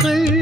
creux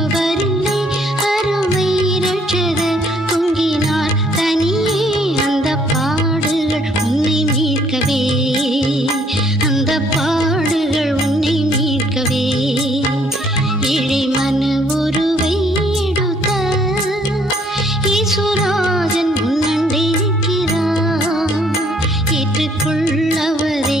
உள்ளவரே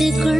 tes